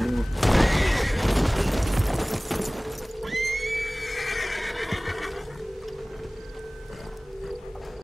Deus.